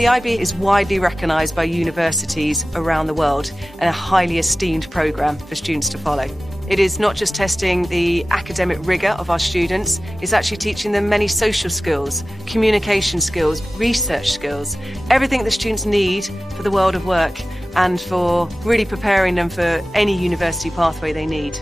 The IB is widely recognised by universities around the world and a highly esteemed programme for students to follow. It is not just testing the academic rigour of our students, it's actually teaching them many social skills, communication skills, research skills, everything the students need for the world of work and for really preparing them for any university pathway they need.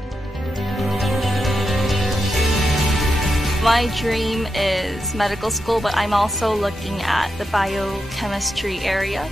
My dream is medical school, but I'm also looking at the biochemistry area.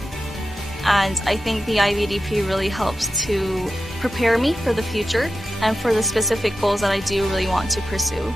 And I think the IBDP really helps to prepare me for the future and for the specific goals that I do really want to pursue.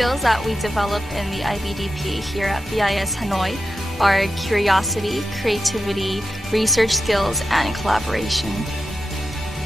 Skills that we develop in the IBDP here at BIS Hanoi are curiosity, creativity, research skills, and collaboration.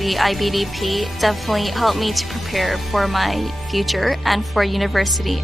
The IBDP definitely helped me to prepare for my future and for university.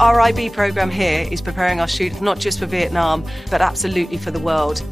Our IB programme here is preparing our students not just for Vietnam, but absolutely for the world.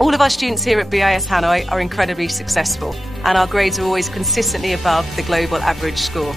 All of our students here at BIS Hanoi are incredibly successful, and our grades are always consistently above the global average score.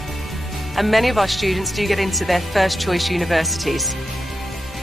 And many of our students do get into their first choice universities.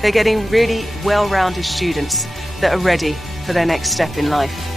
They're getting really well rounded students that are ready for their next step in life.